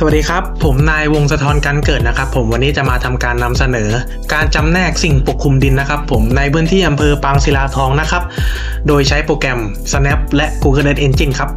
สวัสดีครับ ผมนายวงสะทอนกันเกิดนะครับ ผมวันนี้จะมาทำการนำเสนอ การจำแนกสิ่งปกคลุมดินนะครับ ผมในพื้นที่อำเภอปางศิลาทองนะครับ โดยใช้โปรแกรม Snap และ Google Earth Engine ครับ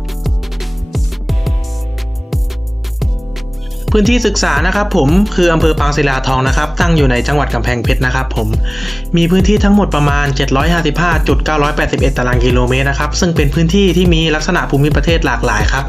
พื้นที่ศึกษานะครับผมคืออำเภอปางศิลาทองนะครับ ตั้งอยู่ในจังหวัดกำแพงเพชรนะครับผมมีพื้นที่ทั้งหมดประมาณ 755.981 ตารางกิโลเมตรนะครับซึ่งเป็นพื้นที่ที่มีลักษณะภูมิประเทศหลากหลายครับ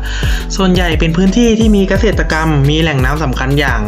ส่วนใหญ่เป็นพื้นที่ที่มีเกษตรกรรม มีแหล่งน้ำสำคัญอย่าง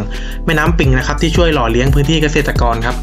แม่น้ำปิงนะครับ ที่ช่วยหล่อเลี้ยงพื้นที่เกษตรกรครับ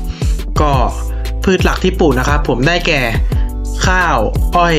ก็พืชหลักที่ปลูกนะครับ ผมได้แก่ข้าว อ้อย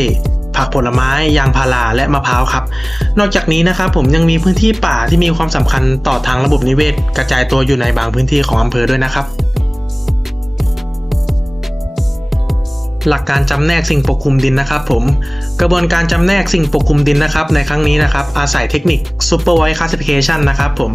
ผักผลไม้ยางพาราและมะพร้าวครับ นอกจากนี้นะครับผมยังมีพื้นที่ป่าที่มีความสำคัญต่อทางระบบนิเวศ กระจายตัวอยู่ในบางพื้นที่ของอำเภอด้วยนะครับ หลักการจำแนกสิ่งปกคลุมดินนะครับผมกระบวนการจำแนกสิ่งปกคลุมดินนะครับ ในครั้งนี้นะครับ อาศัยเทคนิค Supervised Classification นะครับผม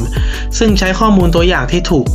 ซึ่งใช้ข้อมูลตัวอย่างที่ถูก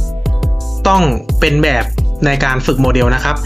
ต้องเป็นแบบ ในการฝึกโมเดลนะครับ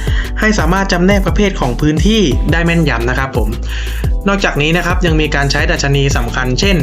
ให้สามารถจำแนกประเภทของพื้นที่ได้แม่นยำนะครับผม นอกจากนี้นะครับยังมีการใช้ดัชนีสำคัญ เช่น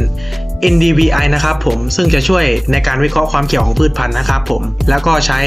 NDVI นะครับผมซึ่งจะช่วยในการวิเคราะห์ความเขียวของพืชพันธุ์นะครับผมแล้วก็ใช้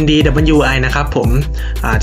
NDWI นะครับผม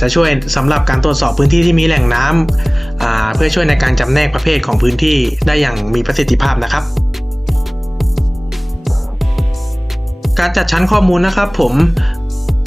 จะช่วยสำหรับการตรวจสอบพื้นที่ที่มีแหล่งน้ำอ่าเพื่อช่วยในการจำแนกประเภทของพื้นที่ได้อย่างมีประสิทธิภาพนะครับการจัดชั้นข้อมูลนะครับผม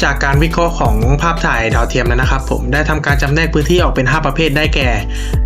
จากการวิเคราะห์ของภาพถ่ายดาวเทียมนั้นนะครับ ผมได้ทำการจำแนกพื้นที่ออกเป็น 5 ประเภทได้แก่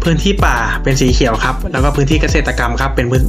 พื้นที่ป่าเป็นสีเขียวครับ แล้วก็พื้นที่เกษตรกรรมครับเป็นพื้น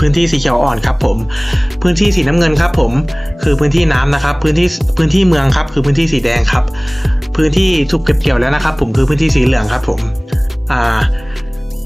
พื้นที่สีเขียวอ่อนครับผมพื้นที่สีน้ำเงินครับผมคือพื้นที่น้ำนะครับ พื้นที่พื้นที่เมืองครับ คือพื้นที่สีแดงครับ พื้นที่ถูกเก็บเกี่ยวแล้วนะครับ ผมคือพื้นที่สีเหลืองครับผม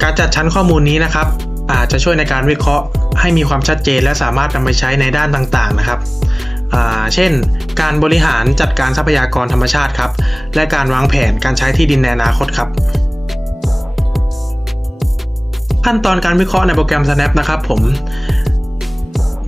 การจัดชั้นข้อมูลนี้นะครับอาจะช่วยในการวิเคราะห์ให้มีความชัดเจนและสามารถนำไปใช้ในด้านต่างๆนะครับ เช่น การบริหารจัดการทรัพยากรธรรมชาติครับ และการวางแผนการใช้ที่ดินในอนาคตครับ ขั้นตอนการวิเคราะห์ในโปรแกรม Snap นะครับผม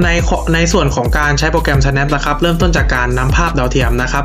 ในในส่วนของการใช้โปรแกรม Snap นะครับ เริ่มต้นจากการนำภาพดาวเทียมนะครับ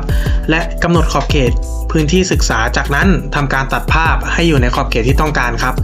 และกำหนดขอบเขตพื้นที่ศึกษาจากนั้นทำการตัดภาพให้อยู่ในขอบเขตที่ต้องการครับ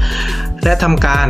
และทำการ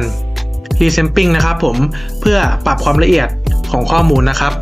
Resampling นะครับผมเพื่อปรับความละเอียดของข้อมูลนะครับ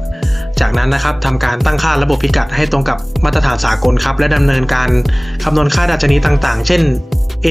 จากนั้นนะครับทำการตั้งค่าระบบพิกัดให้ตรงกับมาตรฐานสากลครับ และดำเนินการคำนวณค่าดัชนีต่างๆ เช่น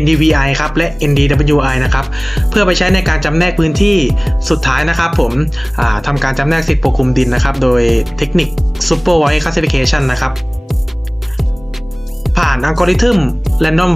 NDVI ครับและ NDWI นะครับเพื่อไปใช้ในการจำแนกพื้นที่สุดท้ายนะครับ ผมอ่าทำการจำแนกสิทธิปกคลุมดินนะครับ โดยเทคนิค Supervised Classification นะครับ ผ่านอัลกอริทึม Random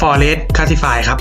Forest Classify ครับ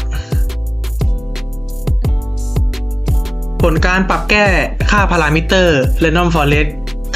ผลการปรับแก้ค่าพารามิเตอร์ Random Forest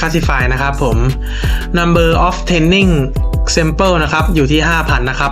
Classify นะครับผม Number of Training Sample นะครับอยู่ที่ 5,000 นะครับ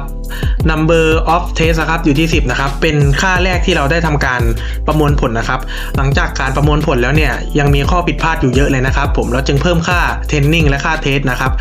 Number of Test นะครับอยู่ที่ 10 นะครับ เป็นค่าแรกที่เราได้ทำการประมวลผลนะครับ หลังจากการประมวลผลแล้วเนี่ย ยังมีข้อผิดพลาดอยู่เยอะเลยนะครับ ผมเราจึงเพิ่มค่า Training และค่า Test นะครับ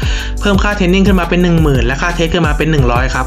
เพิ่มค่า Training ขึ้นมาเป็น 10,000 และค่า Test ขึ้นมาเป็น 100 ครับ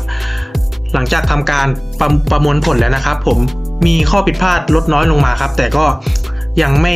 หลังจากทำการประประมวลผลแล้วนะครับ ผมมีข้อผิดพลาดลดน้อยลงมาครับ แต่ก็ ยังไม่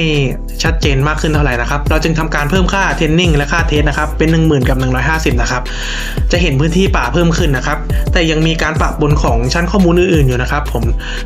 ชัดเจนมากขึ้นเท่าไหร่นะครับ เราจึงทำการเพิ่มค่าเทนนิ่งและค่าเทสนะครับเป็น 10,000 กับ 150 นะครับ จะเห็นพื้นที่ป่าเพิ่มขึ้นนะครับ แต่ยังมีการปรับบนของชั้นข้อมูลอื่นๆอยู่นะครับผม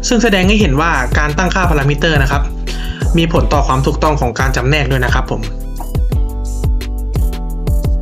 ซึ่งแสดงให้เห็นว่าการตั้งค่าพารามิเตอร์นะครับ มีผลต่อความถูกต้องของการจำแนกด้วยนะครับผม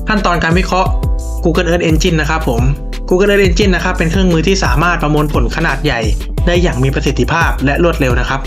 ขั้นตอนการวิเคราะห์ Google Earth Engine นะครับผม Google Earth Engine นะครับเป็นเครื่องมือที่สามารถประมวลผลขนาดใหญ่ ได้อย่างมีประสิทธิภาพและรวดเร็วนะครับ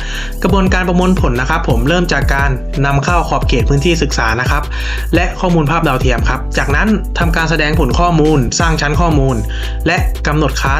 กระบวนการประมวลผลนะครับ ผมเริ่มจากการนำเข้าขอบเขตพื้นที่ศึกษานะครับ และข้อมูลภาพดาวเทียมครับ จากนั้นทำการแสดงผลข้อมูล สร้างชั้นข้อมูล และกำหนดคลา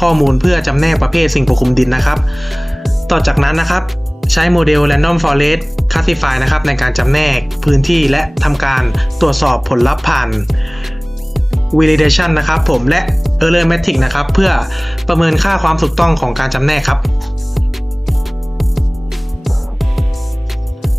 ข้อมูลเพื่อจำแนกประเภทสิ่งปกคลุมดินนะครับ ต่อจากนั้นนะครับใช้โมเดล Random Forest Classify นะครับในการจำแนกพื้นที่และทำการตรวจสอบผลลัพธ์ผ่าน validation นะครับผมและ error metric นะครับ เพื่อประเมินค่าความถูกต้องของการจำแนกครับ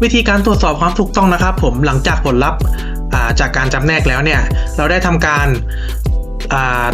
วิธีการตรวจสอบความถูกต้องนะครับ ผมหลังจากผลลัพธ์จากการจำแนกแล้วเนี่ย เราได้ทำการ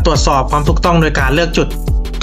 ตรวจสอบความถูกต้องโดยการเลือกจุด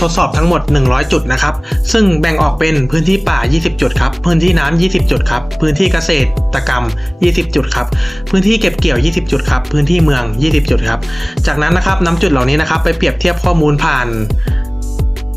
ทดสอบทั้งหมด 100 จุดนะครับ ซึ่งแบ่งออกเป็นพื้นที่ป่า 20 จุดครับ พื้นที่น้ำ20 จุดครับ พื้นที่เกษตรกรรม 20 จุดครับ พื้นที่เก็บเกี่ยว 20 จุดครับ พื้นที่เมือง 20 จุดครับ จากนั้นนะครับนำจุดเหล่านี้นะครับไปเปรียบเทียบข้อมูลผ่าน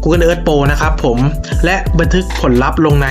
Google Earth Pro นะครับผม และบันทึกผลลัพธ์ลงใน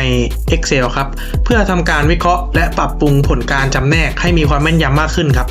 Excel ครับ เพื่อทำการวิเคราะห์ และปรับปรุงผลการจำแนกให้มีความแม่นยำมากขึ้นครับ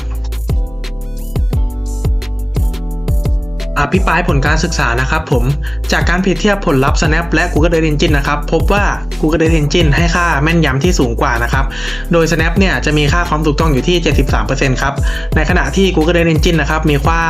อภิปรายผลการศึกษานะครับผม จากการเปรียบเทียบผลลัพธ์ Snap และ Google Earth Engine นะครับ พบว่า Google Earth Engine ให้ค่าแม่นยำที่สูงกว่านะครับ โดย Snap เนี่ยจะมีค่าความถูกต้องอยู่ที่ 73%ครับ ในขณะที่ Google Earth Engine นะครับมีค่า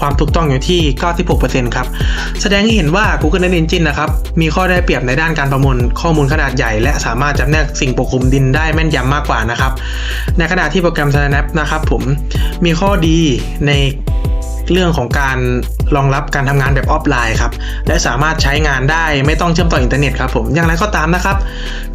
ความถูกต้องอยู่ที่ 96%ครับ แสดงให้เห็นว่า Google Earth Engine นะครับ มีข้อได้เปรียบในด้านการประมวลข้อมูลขนาดใหญ่ และสามารถจำแนกสิ่งปกคลุมดินได้แม่นยำมากกว่านะครับ ในขณะที่โปรแกรม Snap นะครับผม มีข้อดีใน เรื่องของการรองรับการทำงานแบบออฟไลน์ครับ และสามารถใช้งานได้ไม่ต้องเชื่อมต่ออินเทอร์เน็ตครับผมอย่างไรก็ตามนะครับ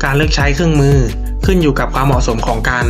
การเลือกใช้เครื่องมือขึ้นอยู่กับความเหมาะสมของการ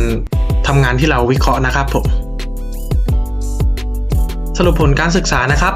ทำงานที่เราวิเคราะห์นะครับผม สรุปผลการศึกษานะครับ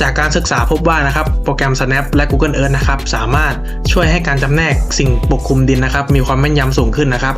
จากการศึกษาพบว่านะครับ โปรแกรม Snap และ Google Earth นะครับ สามารถช่วยให้การจำแนกสิ่งปกคลุมดินนะครับ มีความแม่นยำสูงขึ้นนะครับ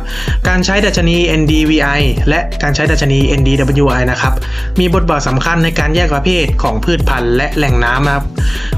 การใช้ดัชนี NDVI และการใช้ดัชนี NDWI นะครับ มีบทบาทสำคัญในการแยกประเภทของพืชพันธุ์และแหล่งน้ำนะครับ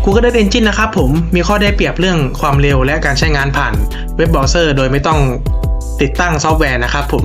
Google Earth Engine นะครับผมมีข้อได้เปรียบเรื่องความเร็วและการใช้งานผ่านเว็บเบราว์เซอร์ โดยไม่ต้อง ติดตั้งซอฟต์แวร์นะครับผม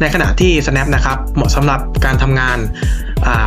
ในขณะที่ Snap นะครับ เหมาะสำหรับการทำงาน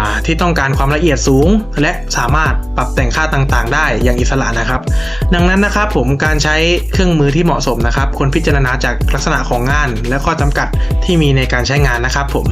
าที่ต้องการความละเอียดสูง และสามารถปรับแต่งค่าต่างๆ ได้อย่างอิสระนะครับ ดังนั้นนะครับผมการใช้เครื่องมือที่เหมาะสมนะครับควรพิจารณาจากลักษณะของงาน และข้อจำกัดที่มีในการใช้งานนะครับผม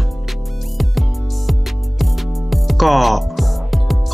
ก็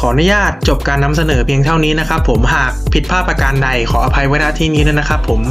ขออนุญาตจบการนำเสนอเพียงเท่านี้นะครับผมหากผิดพลาดประการใดขออภัยไว้ณที่นี้ด้วยนะครับผม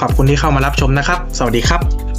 ขอบคุณที่เข้ามารับชมนะครับ สวัสดีครับ